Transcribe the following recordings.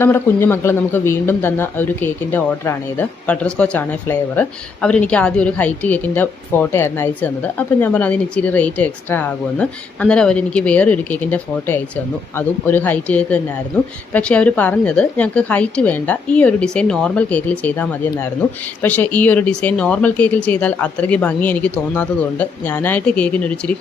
നമ്മുടെ കുഞ്ഞു മക്കൾ നമുക്ക് വീണ്ടും തന്ന ഒരു കേക്കിന്റെ ഓർഡറാണ് ഇത്. ബട്ടർ സ്കോച്ച് ആണ് ഫ്ലേവർ അവരെനിക്ക് ആദ്യം ഒരു ഹൈറ്റ് കേക്കിന്റെ ഫോട്ടോ ആയിരുന്നു അയച്ചു തന്നത്. അപ്പം ഞാൻ പറഞ്ഞു അതിന് ഇച്ചിരി റേറ്റ് എക്സ്ട്രാ ആകുമെന്ന്. അന്നേരം അവരെനിക്ക് വേറൊരു കേക്കിന്റെ ഫോട്ടോ അയച്ചു തന്നു. അതും ഒരു ഹൈറ്റ് കേക്ക് തന്നെയായിരുന്നു. പക്ഷേ അവർ പറഞ്ഞത് ഞങ്ങൾക്ക് ഹൈറ്റ് വേണ്ട. ഈ ഒരു ഡിസൈൻ നോർമൽ കേക്കിൽ ചെയ്താൽ മതി എന്നായിരുന്നു പക്ഷേ ഈ ഒരു ഡിസൈൻ നോർമൽ കേക്കിൽ ചെയ്താൽ അത്രയ്ക്ക് ഭംഗി എനിക്ക് തോന്നാത്തതുകൊണ്ട് ഞാനായിട്ട് കേക്കിന് ഒരു ഇച്ചിരി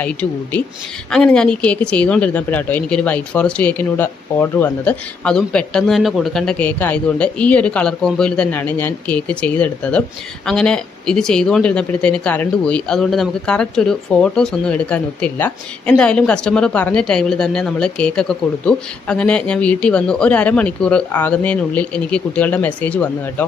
ഹൈറ്റ് കൂട്ടി. അങ്ങനെ ഞാൻ ഈ കേക്ക് ചെയ്തുകൊണ്ടിരുന്നപ്പോഴാട്ടോ എനിക്കൊരു വൈറ്റ് ഫോറസ്റ്റ് കേക്കിനൂടെ ഓർഡർ വന്നത്. അതും പെട്ടെന്ന് തന്നെ കൊടുക്കേണ്ട കേക്ക് ആയതുകൊണ്ട് ഈ ഒരു കളർ കോമ്പോയിൽ തന്നെയാണ് ഞാൻ കേക്ക് ചെയ്തെടുത്തത്. അങ്ങനെ ഇത് ചെയ്തുകൊണ്ടിരുന്നപ്പോഴത്തേന് കറണ്ട് പോയി. അതുകൊണ്ട് നമുക്ക് കറക്റ്റ് ഒരു ഫോട്ടോസ് ഒന്നും എടുക്കാൻ ഒത്തില്ല. എന്തായാലും കസ്റ്റമർ പറഞ്ഞ ടൈമിൽ തന്നെ നമ്മൾ കേക്കൊക്കെ കൊടുത്തു. അങ്ങനെ ഞാൻ വീട്ടിൽ വന്നു. ഒരു അരമണിക്കൂർ ആകുന്നതിനുള്ളിൽ എനിക്ക് കുട്ടികളുടെ മെസ്സേജ് വന്നു കേട്ടോ.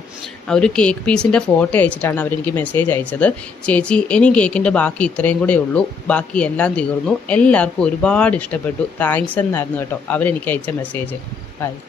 ഒരു കേക്ക് പീസിന്റെ ഫോട്ടോ അയച്ചിട്ടാണ് അവരെനിക്ക് മെസ്സേജ് അയച്ചത്. ചേച്ചി ഇനി കേക്കിന്റെ ബാക്കി ഇത്രയും കൂടെ ഉള്ളൂ. ബാക്കി എല്ലാം തീർന്നു. എല്ലാവർക്കും ഒരുപാട് ഇഷ്ടപ്പെട്ടു. താങ്ക്സ് എന്നായിരുന്നു കേട്ടോ. അവരെനിക്ക് അയച്ച മെസ്സേജ് ബൈ